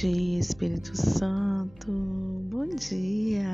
dia, Espírito Santo. Bom dia.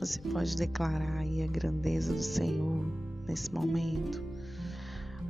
Você pode declarar aí a grandeza do Senhor nesse momento.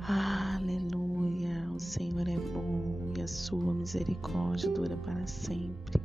Aleluia. O Senhor é bom e a sua misericórdia dura para sempre.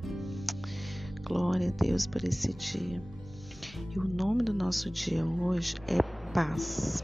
Glória a Deus por esse dia. E o nome do nosso dia hoje é paz.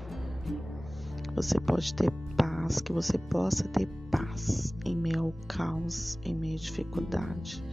Você pode ter paz, que você possa ter paz em meio ao caos, em meio à dificuldade.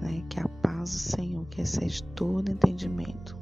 Né? Que a paz do Senhor, que excede todo entendimento,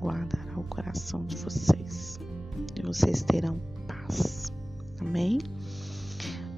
guardará o coração de vocês. E vocês terão paz. Amém?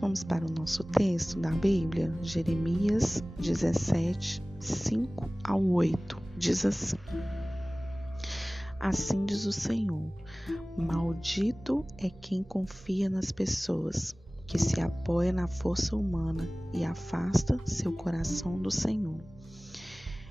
Vamos para o nosso texto da Bíblia, Jeremias 17, 5 ao 8. Diz assim. Assim diz o Senhor: Maldito é quem confia nas pessoas, que se apoia na força humana e afasta seu coração do Senhor.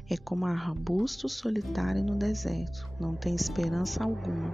É como arbusto solitário no deserto, não tem esperança alguma.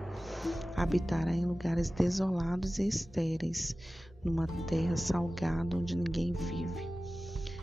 Habitará em lugares desolados e estéreis, numa terra salgada onde ninguém vive.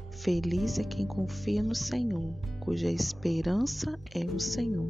Feliz é quem confia no Senhor, cuja esperança é o Senhor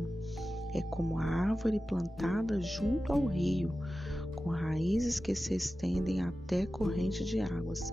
é como a árvore plantada junto ao rio, com raízes que se estendem até corrente de águas.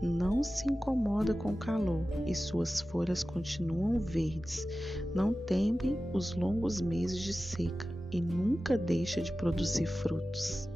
Não se incomoda com o calor e suas folhas continuam verdes. Não temem os longos meses de seca e nunca deixa de produzir frutos.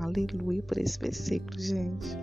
Aleluia por esse versículo, gente.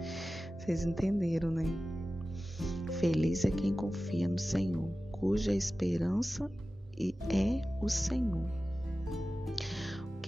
Vocês entenderam, né? Feliz é quem confia no Senhor, cuja esperança é o Senhor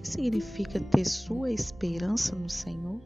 significa ter sua esperança no Senhor?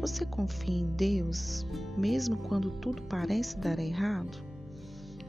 Você confia em Deus mesmo quando tudo parece dar errado?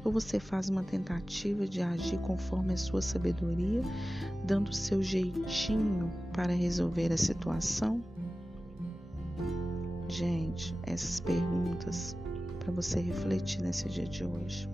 Ou você faz uma tentativa de agir conforme a sua sabedoria, dando o seu jeitinho para resolver a situação? Gente, essas perguntas para você refletir nesse dia de hoje.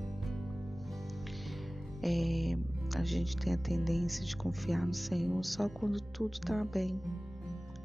É, a gente tem a tendência de confiar no Senhor só quando tudo está bem,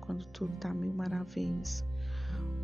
quando tudo está mil maravilhas.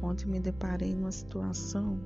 Ontem me deparei numa situação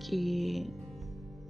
que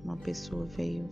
uma pessoa veio,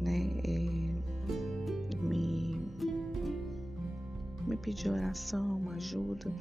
né, é, me, me pedir oração, uma ajuda,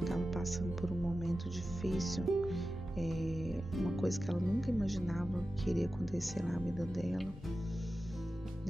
estava passando por um momento difícil, é, uma coisa que ela nunca imaginava que iria acontecer na vida dela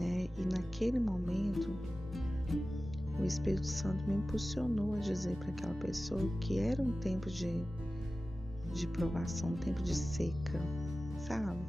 né? E naquele momento, o Espírito Santo me impulsionou a dizer para aquela pessoa que era um tempo de, de provação, um tempo de seca, sabe?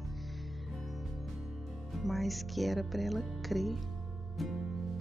Mas que era para ela crer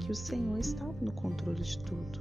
que o Senhor estava no controle de tudo,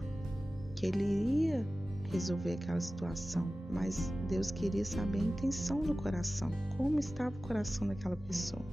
que Ele iria resolver aquela situação, mas Deus queria saber a intenção do coração, como estava o coração daquela pessoa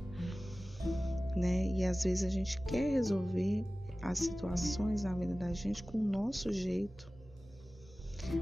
né? E às vezes a gente quer resolver as situações na vida da gente com o nosso jeito.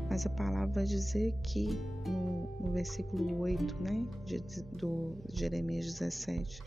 Mas a palavra vai dizer que no, no versículo 8, né, de, do Jeremias 17,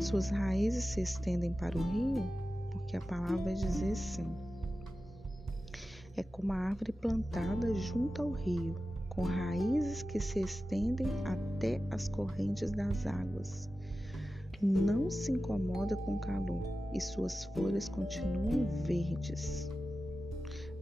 suas raízes se estendem para o rio, porque a palavra vai dizer assim: é como a árvore plantada junto ao rio, com raízes que se estendem até as correntes das águas não se incomoda com o calor e suas folhas continuam verdes.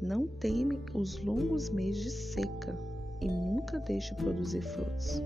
Não teme os longos meses de seca e nunca deixa produzir frutos.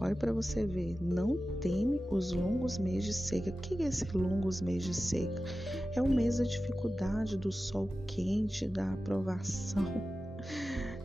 Olha para você ver, não teme os longos meses de seca. O que é esse longos meses de seca? É o mês da dificuldade, do sol quente, da aprovação.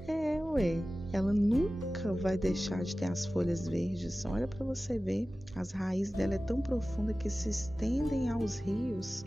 É, ué, ela nunca vai deixar de ter as folhas verdes. Olha para você ver, as raízes dela é tão profunda que se estendem aos rios.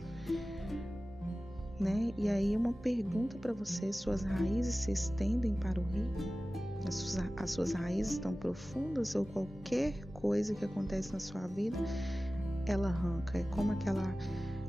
Né? E aí uma pergunta para você, suas raízes se estendem para o rio? As suas, as suas raízes estão profundas ou qualquer coisa que acontece na sua vida, ela arranca. É como aquela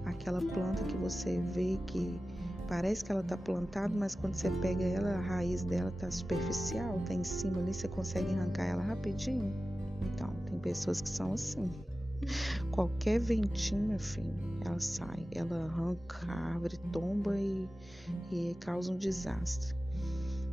aquela planta que você vê que Parece que ela está plantada, mas quando você pega ela, a raiz dela está superficial, está em cima ali, você consegue arrancar ela rapidinho. Então, tem pessoas que são assim. Qualquer ventinho, enfim, ela sai, ela arranca a árvore, tomba e, e causa um desastre.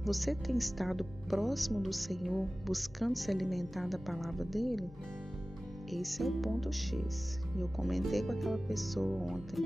Você tem estado próximo do Senhor, buscando se alimentar da palavra dele? Esse é o ponto X. Eu comentei com aquela pessoa ontem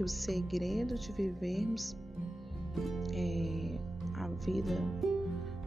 que o segredo de vivermos é, a vida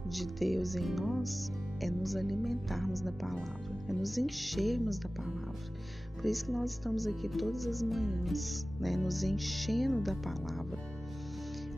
de Deus em nós é nos alimentarmos da palavra, é nos enchermos da palavra. Por isso que nós estamos aqui todas as manhãs, né, nos enchendo da palavra.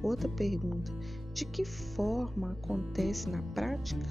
Outra pergunta: de que forma acontece na prática?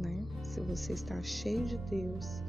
Né? Se você está cheio de Deus,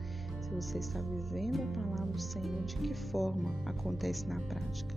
se você está vivendo a palavra do Senhor, de que forma acontece na prática?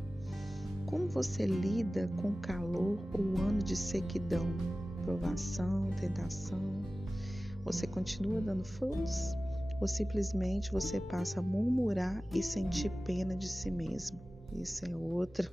Como você lida com o calor ou ano de sequidão, provação, tentação? Você continua dando frutos? Ou simplesmente você passa a murmurar e sentir pena de si mesmo? Isso é outra.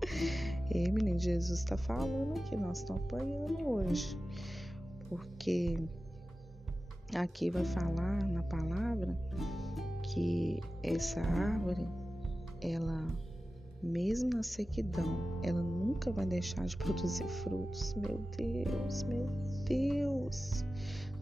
E menino, Jesus está falando aqui, nós estamos apanhando hoje. Porque aqui vai falar na palavra que essa árvore, ela mesmo na sequidão, ela nunca vai deixar de produzir frutos. Meu Deus, meu Deus,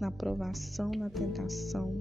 na provação, na tentação.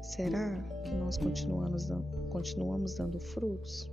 Será que nós continuamos dando, continuamos dando frutos?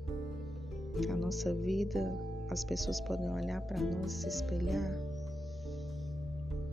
A nossa vida, as pessoas podem olhar para nós e se espelhar.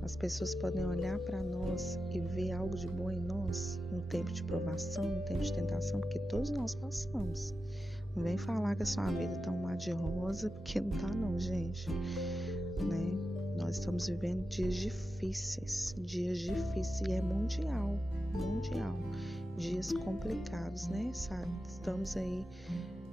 As pessoas podem olhar para nós e ver algo de bom em nós no tempo de provação, no tempo de tentação, porque todos nós passamos. Não vem falar que a sua vida tá um mar de rosa, porque não tá não, gente. Né? Nós estamos vivendo dias difíceis, dias difíceis e é mundial, mundial. Dias complicados, né? Estamos aí,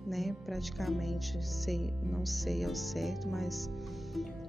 né, praticamente, sei, não sei ao certo, mas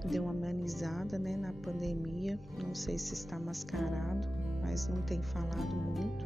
deu uma amenizada, né, na pandemia. Não sei se está mascarado, mas não tem falado muito.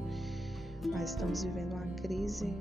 Mas estamos vivendo uma crise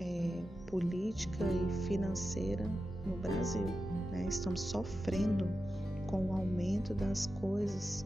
é, política e financeira no Brasil. Né? Estamos sofrendo com o aumento das coisas.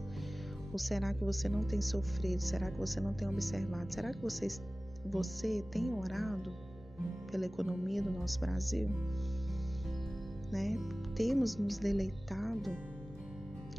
Ou será que você não tem sofrido? Será que você não tem observado? Será que você, você tem orado pela economia do nosso Brasil? Né? Temos nos deleitado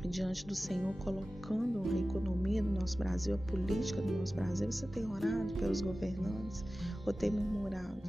diante do Senhor, colocando a economia do nosso Brasil, a política do nosso Brasil. Você tem orado pelos governantes ou tem murmurado?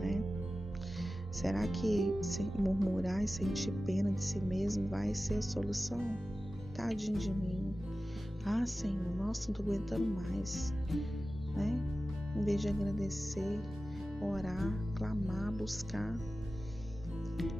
Né? Será que murmurar e sentir pena de si mesmo vai ser a solução? Tadinho de mim. Ah, Senhor, nossa, não tô aguentando mais. Né? Em vez de agradecer, orar, clamar, buscar,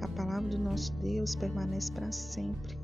a palavra do nosso Deus permanece para sempre.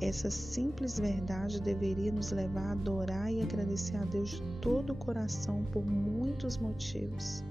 Essa simples verdade deveria nos levar a adorar e agradecer a Deus de todo o coração por muitos motivos.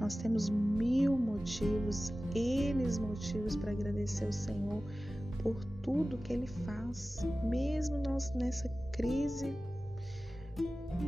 Nós temos mil motivos, eles motivos para agradecer ao Senhor por tudo que Ele faz, mesmo nós nessa crise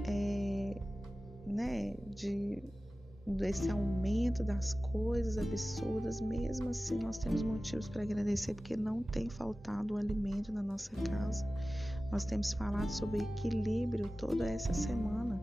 é, né, de desse aumento das coisas absurdas, mesmo assim nós temos motivos para agradecer porque não tem faltado o alimento na nossa casa. Nós temos falado sobre equilíbrio toda essa semana.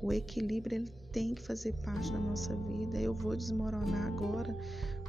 O equilíbrio ele tem que fazer parte da nossa vida. Eu vou desmoronar agora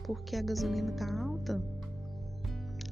porque a gasolina está alta.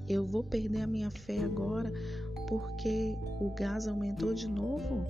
Eu vou perder a minha fé agora porque o gás aumentou de novo.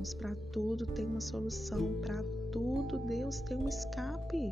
Irmãos, para tudo tem uma solução, para tudo Deus tem um escape.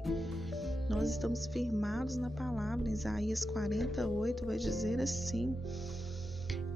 Nós estamos firmados na palavra. Isaías 48 vai dizer assim: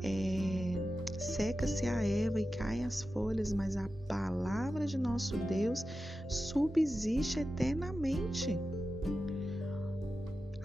é, seca-se a erva e caem as folhas, mas a palavra de nosso Deus subsiste eternamente.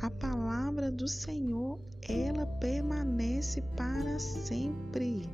A palavra do Senhor, ela permanece para sempre.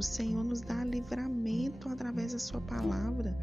O Senhor nos dá livramento através da Sua palavra.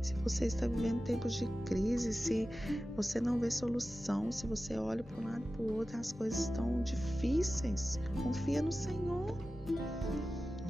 Se você está vivendo tempos de crise, se você não vê solução, se você olha para um lado e para o outro, as coisas estão difíceis, confia no Senhor.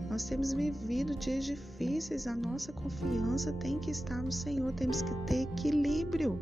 Nós temos vivido dias difíceis, a nossa confiança tem que estar no Senhor, temos que ter equilíbrio,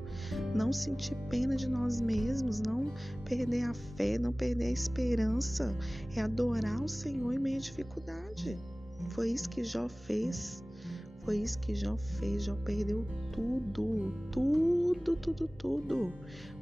não sentir pena de nós mesmos, não perder a fé, não perder a esperança, é adorar o Senhor em meio à dificuldade. Foi isso que Jó fez. Foi isso que Jó fez. Jó perdeu tudo, tudo, tudo, tudo.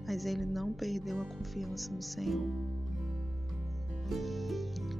Mas ele não perdeu a confiança no Senhor.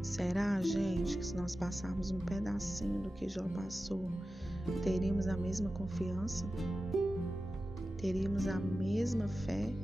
Será, gente, que se nós passarmos um pedacinho do que Jó passou, teríamos a mesma confiança? Teríamos a mesma fé?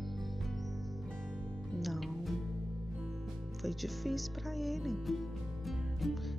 Foi difícil para ele.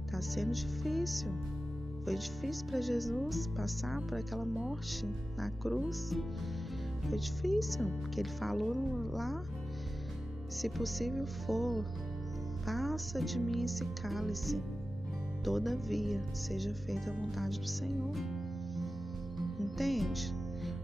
Tá sendo difícil. Foi difícil para Jesus passar por aquela morte na cruz. Foi difícil, porque ele falou lá: se possível for, passa de mim esse cálice. Todavia, seja feita a vontade do Senhor. Entende?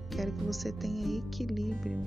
Quero que você tenha equilíbrio.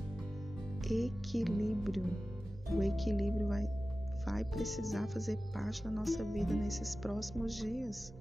Equilíbrio. O equilíbrio vai, vai precisar fazer parte da nossa vida nesses próximos dias.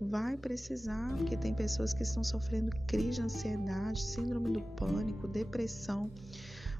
Vai precisar, porque tem pessoas que estão sofrendo crise de ansiedade, síndrome do pânico, depressão,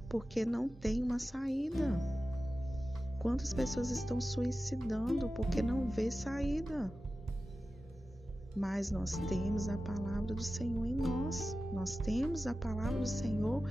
porque não tem uma saída. Quantas pessoas estão suicidando porque não vê saída? Mas nós temos a palavra do Senhor em nós. Nós temos a palavra do Senhor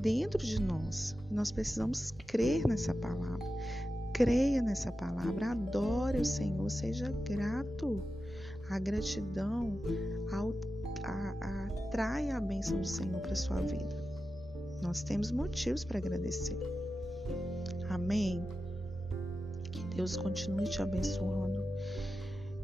dentro de nós. Nós precisamos crer nessa palavra. Creia nessa palavra, adore o Senhor, seja grato. A gratidão atrai a bênção do Senhor para sua vida. Nós temos motivos para agradecer. Amém? Que Deus continue te abençoando.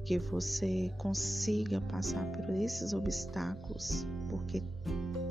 Que você consiga passar por esses obstáculos, porque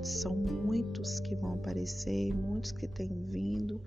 são muitos que vão aparecer, muitos que têm vindo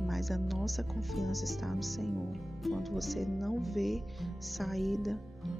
mas a nossa confiança está no Senhor. Quando você não vê saída,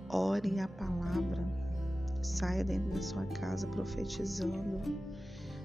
ore a palavra. Saia dentro da sua casa profetizando.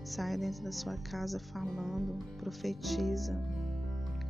Saia dentro da sua casa falando, profetiza.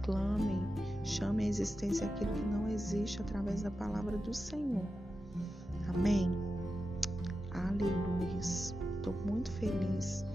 Clame, chame a existência aquilo que não existe através da palavra do Senhor. Amém. Aleluia. Estou muito feliz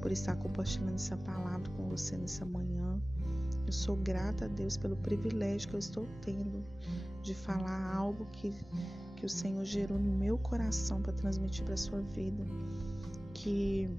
por estar compartilhando essa palavra com você nessa manhã. Eu sou grata a Deus pelo privilégio que eu estou tendo de falar algo que, que o Senhor gerou no meu coração para transmitir para a sua vida. Que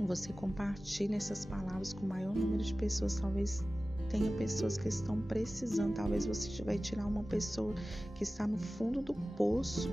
você compartilhe essas palavras com o maior número de pessoas. Talvez tenha pessoas que estão precisando. Talvez você vai tirar uma pessoa que está no fundo do poço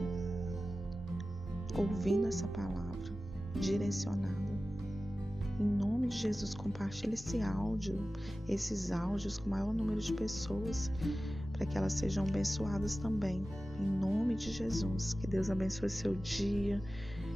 ouvindo essa palavra direcionada. De Jesus, compartilhe esse áudio, esses áudios com o maior número de pessoas, para que elas sejam abençoadas também. Em nome de Jesus, que Deus abençoe seu dia,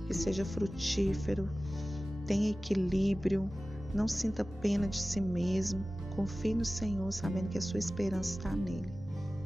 que seja frutífero, tenha equilíbrio, não sinta pena de si mesmo. Confie no Senhor, sabendo que a sua esperança está nele.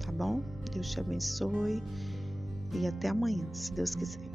Tá bom? Deus te abençoe e até amanhã, se Deus quiser.